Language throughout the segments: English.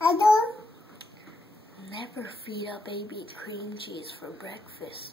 I don't. Never feed a baby cream cheese for breakfast.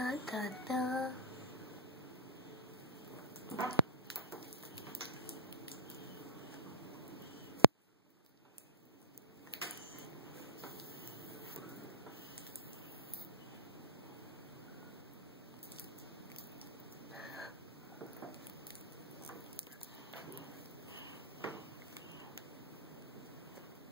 Da da da.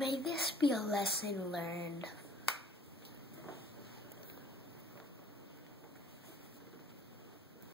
May this be a lesson learned